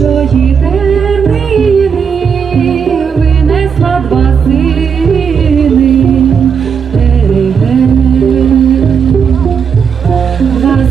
Чої темнини винесла два сини,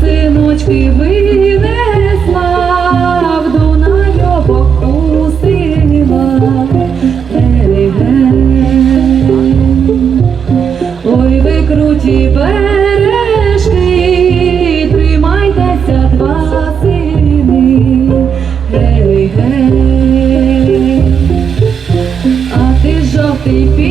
синочки винесла.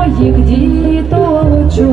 моїх діточок.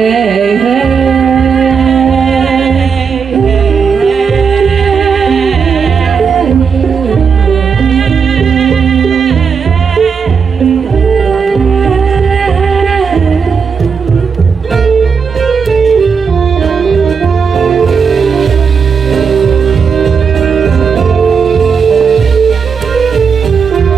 Amen.